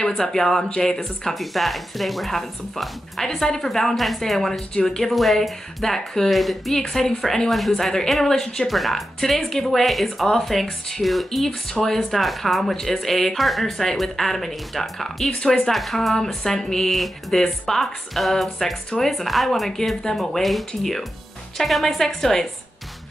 Hey, what's up y'all? I'm Jay, this is Comfy Fat, and today we're having some fun. I decided for Valentine's Day I wanted to do a giveaway that could be exciting for anyone who's either in a relationship or not. Today's giveaway is all thanks to evestoys.com, which is a partner site with adamandeve.com. evestoys.com sent me this box of sex toys and I wanna give them away to you. Check out my sex toys.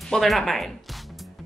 Well, they're not mine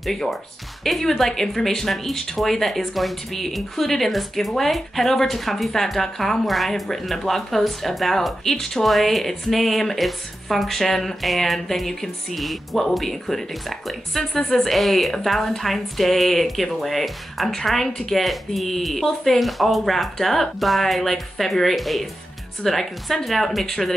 they're yours. If you would like information on each toy that is going to be included in this giveaway, head over to comfyfat.com where I have written a blog post about each toy, its name, its function, and then you can see what will be included exactly. Since this is a Valentine's Day giveaway, I'm trying to get the whole thing all wrapped up by like February 8th so that I can send it out and make sure that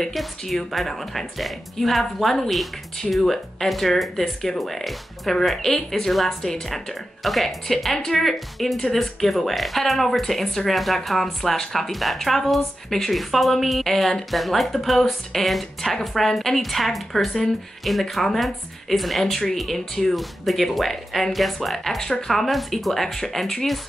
it gets to you by Valentine's Day. You have one week to enter this giveaway. February 8th is your last day to enter. Okay, to enter into this giveaway, head on over to instagram.com slash comfyfattravels. Make sure you follow me and then like the post and tag a friend. Any tagged person in the comments is an entry into the giveaway. And guess what? Extra comments equal extra entries,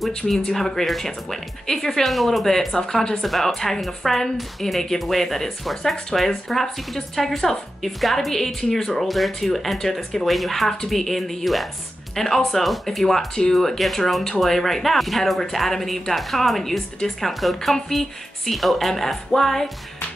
which means you have a greater chance of winning. If you're feeling a little bit self-conscious about tagging a friend in a giveaway that is for sex toys, perhaps you could just tag yourself. You've got to be 18 years or older to enter this giveaway and you have to be in the US. And also, if you want to get your own toy right now, you can head over to adamandeve.com and use the discount code COMFY, C-O-M-F-Y,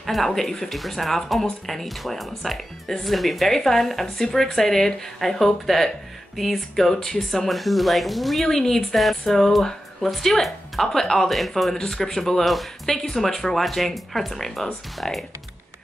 and that will get you 50% off almost any toy on the site. This is gonna be very fun. I'm super excited. I hope that these go to someone who like really needs them. So let's do it. I'll put all the info in the description below. Thank you so much for watching. Hearts and rainbows. Bye.